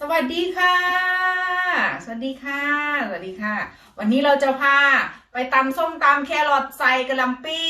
สวัสดีค่ะ สวัสดีค่ะ สวัสดีค่ะ วันนี้เราจะพาไปตำส้มตำแครอทใส่กระลำปี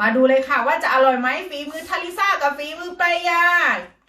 มาดูเลยค่ะว่าจะอร่อยไหมฝีมือทาริซ่ากับฝีมือปรายา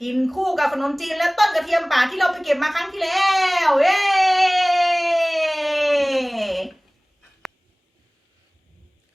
กินคู่กับขนมจีนและต้นกระเทียมป่าที่เราไปเก็บมาครั้งที่แล้วเย้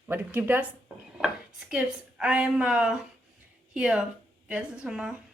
What did you give us? Es gibt einmal hier, wer ist es my.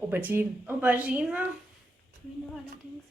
Aubergine. Aubergine. Grüne allerdings?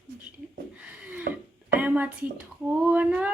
Einmal Zitrone.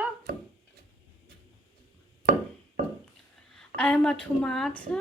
Einmal Tomate.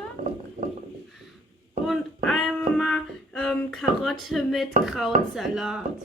Und einmal ähm, Karotte mit Krautsalat.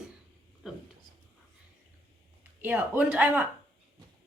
Ja, und einmal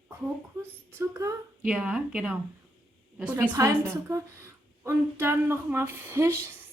Kokoszucker. Ja, genau. Das oder. Palmzucker und dann nochmal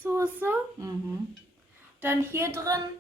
Fischsoße. Mhm. Dann hier drin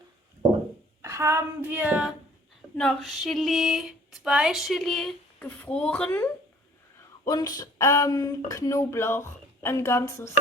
haben wir noch Chili, zwei Chili gefroren und ähm, Knoblauch, ein ganzes.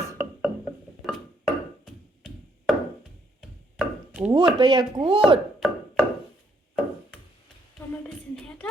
Gut, wäre ja gut. Noch mal ein bisschen härter.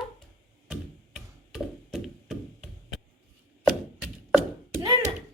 Nein, nein.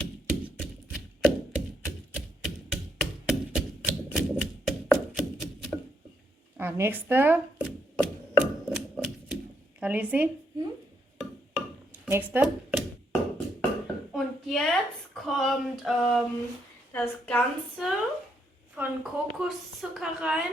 Ah, nächste. Talisi. Hm? Nächste. Und jetzt kommt ähm, das Ganze von Kokoszucker rein.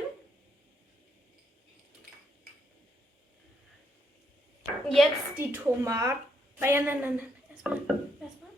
Jetzt die Tomaten. Nein, nein, nein, nein. Erstmal. Erstmal.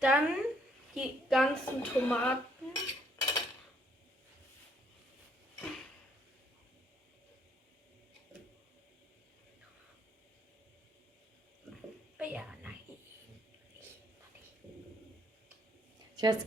Dann die ganzen Tomaten. Just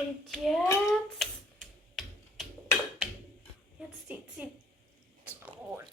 Und jetzt. Jetzt die Zitrone.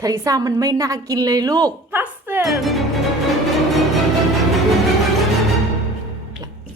ทาริซ่ามันไม่น่ากินเลยลูก Was denn?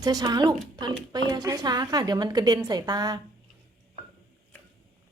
ช้าๆลูกทาริไปอะช้าๆค่ะ เดี๋ยวมันกระเด็นใส่ตา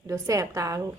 เดี๋ยวแสบตาลูก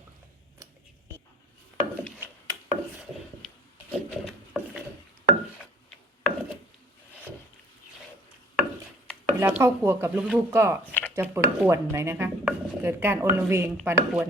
เวลาเข้าครัวกับลูกๆก็จะป่วนๆหน่อยนะคะ เกิดการโอลเวงปันป่วน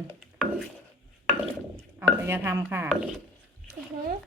เอาไปยาทำค่ะ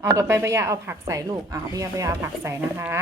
เอาต่อไปปยาเอาผักใส่ลูกเอาปยาปยาเอาผักใส่นะคะ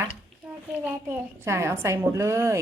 ใช่เอาใส่หมดเลย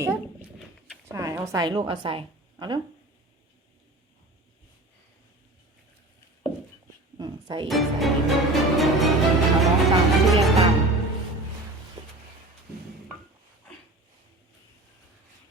ใช่เอาใส่ลูกเอาใส่ เอาแล้วอืม ใส่อีกใส่อีกเอาน้องตามที่เรียกตาม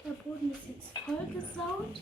Der Boden ist jetzt vollgesaut.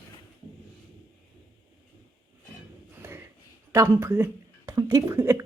ตำพื้นตำที่พื้น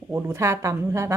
โอ้ ดูท่าตำดูท่าต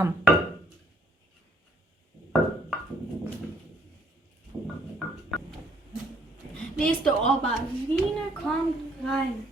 Nächste Aubergine kommt rein.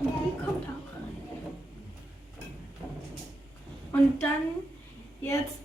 Und die kommt auch rein. Und dann jetzt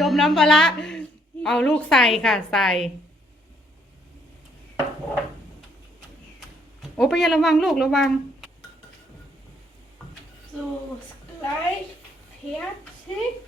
ดมน้ำปลาร้าเอาลูกใส่ค่ะ ใส่ โอ้ไปยาระวังลูกระวัง so ist gleich fertig.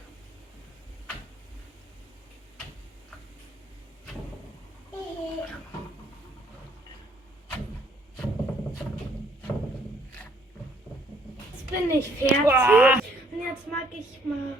Jetzt bin ich fertig. Boah. Und jetzt mag ich mal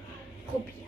probieren.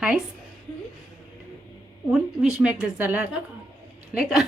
heiß. Und wie schmeckt der Salat? Lecker. Lecker.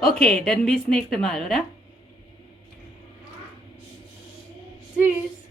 okay, dann bis nächste Mal, oder? Tschüss.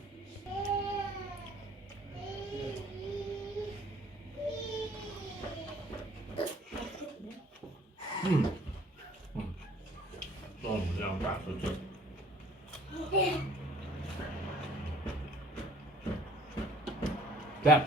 Hm. Hm. Oh, ja, das ist แซ่บ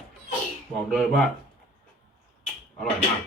บอกเลยว่า อร่อยมาก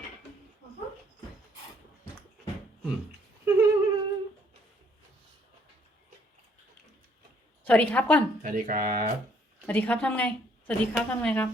อืมสวัสดีครับก่อน สวัสดีครับ สวัสดีครับทำไง สวัสดีครับทำไงครับ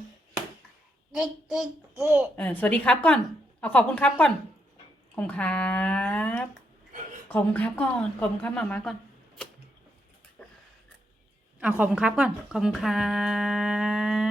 เออสวัสดีครับก่อน เอาขอบคุณครับก่อน ขอบคุณครับ ขอบคุณครับก่อน ขอบคุณครับมามาก่อนเอาขอบคุณครับก่อน ขอบคุณครั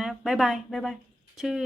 บบ๊ายบายบ๊ายบายชื่อ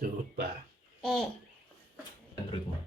Super. Den drücken wir.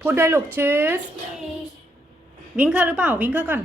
พูดด้วยลูกชื่อวิงเคอร์หรือเปล่า วิงเคอร์ก่อน